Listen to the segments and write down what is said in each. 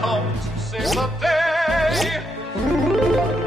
Come to save the day.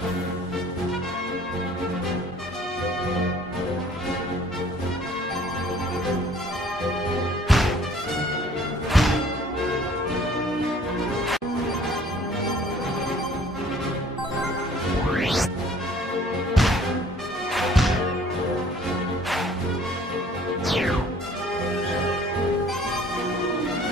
We'll.